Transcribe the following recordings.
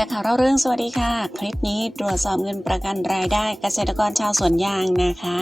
ข่าวเราเรื่องสวัสดีค่ะ คลิปนี้ตรวจสอบเงินประกันรายได้เกษตรกรชาวสวนยางนะคะ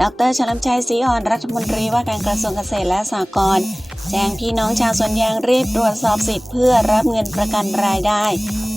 ดรเฉลิมชัยศรีอ่อนรัฐมนตรีว่าการกระทรวงเกษตรและสหกรณ์แจ้งพี่น้องชาวสวนยางรีบตรวจสอบสิทธิ์เพื่อรับเงินประกันรายได้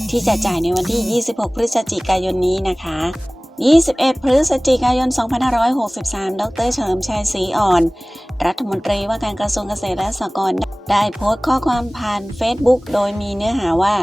ที่จะจ่ายในวันที่ 26 พฤศจิกายนนี้นะคะ 21 พฤศจิกายน 2563 ดรเฉลิมชัยศรีอ่อน รัฐมนตรีว่าการกระทรวงเกษตรและสหกรณ์ ได้โพสต์ข้อความผ่าน Facebook โดยมีเนื้อหาว่า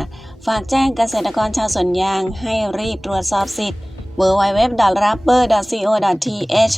ฝากแจ้งเกษตรกรชาวสวนยางให้รีบตรวจสอบสิทธิ์ www.rubber.co.th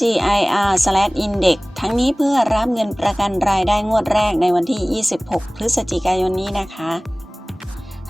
gir index ทั้งนี้เพื่อรับเงินประกันรายได้งวดแรกในวันที่ 26 พฤศจิกายนนี้นะคะ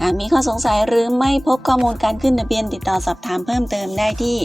หากมีข้อสงสัยหรือไม่พบข้อมูลการขึ้นทะเบียนติดต่อสอบถามเพิ่มเติมได้ที่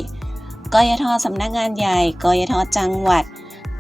กยทสำนักงานใหญ่ กยทจังหวัด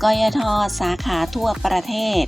กยทสาขาทั่วประเทศ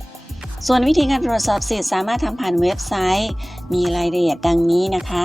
ส่วนวิธีการตรวจสอบสิทธิ์สามารถทำผ่านเว็บไซต์ มีรายละเอียดดังนี้นะคะ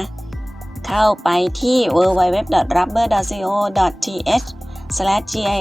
เข้าไปที่ www.rubber.co.th gir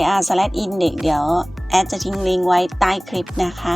index เดี๋ยวแอดจะทิ้งลิงก์ไว้ใต้คลิปนะคะ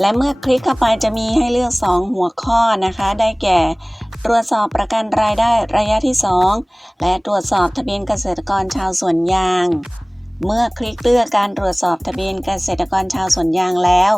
และเมื่อคลิกเข้าไปจะมีให้เลือก 2 หัวข้อนะคะ ได้แก่ตรวจสอบประกันรายได้ระยะที่ 2 และตรวจสอบทะเบียนเกษตรกรชาวสวนยาง เมื่อคลิกเลือกการตรวจสอบทะเบียนเกษตรกรชาวสวนยางแล้ว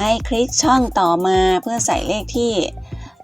ให้คลิกช่องต่อมาเพื่อใส่เลขที่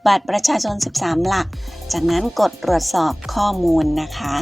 บัตรประชาชน 13 หลัก จากนั้นกดตรวจสอบข้อมูลนะคะ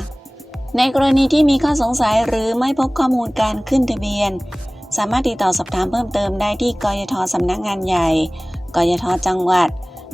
ในกรณีที่มีข้อสงสัยหรือไม่พบข้อมูลการขึ้นทะเบียน สามารถติดต่อสอบถามเพิ่มเติมได้ที่กยทสำนักงานใหญ่ กยทจังหวัด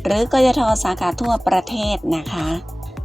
หรือกยทสาขาทั่วประเทศนะคะ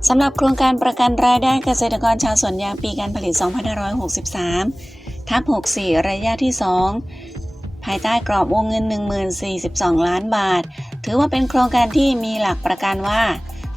สำหรับโครงการประกันรายได้เกษตรกรชาวสวนยางปีการผลิต 2563 ทับ 64 ระยะที่ 2 ภายใต้กรอบวงเงิน 1042 ล้านบาท ถือว่าเป็นโครงการที่มีหลักประกันว่า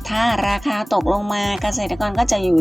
ถ้าราคาตกลงมาเกษตรกรก็จะอยู่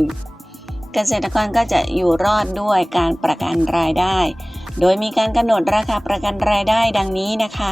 เกษตรกรก็จะอยู่รอดด้วยการประกันรายได้ โดยมีการกำหนดราคาประกันรายได้ดังนี้นะคะ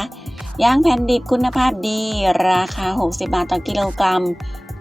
ยางแผ่นดิบคุณภาพดี ราคา 60 บาทต่อกิโลกรัม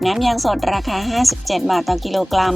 น้ำยางสดราคา 57 บาทต่อกิโลกรัม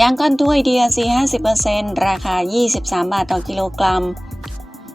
ยางก้อนถ้วย DRC 50%ราคา 23 บาทต่อกิโลกรัม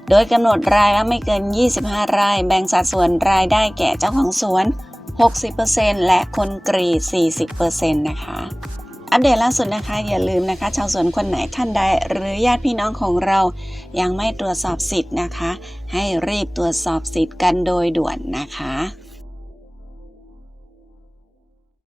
โดยกำหนดรายละไม่เกิน 25 ราย แบ่งสัดส่วนรายได้แก่เจ้าของสวน 60%และคนกรีด 40%นะคะ อัปเดตล่าสุดนะคะ อย่าลืมนะคะ ชาวสวนคนไหนท่านใด หรือญาติพี่น้องของเรายังไม่ตรวจสอบสิทธิ์นะคะ ให้รีบตรวจสอบสิทธิ์กันโดยด่วนนะคะ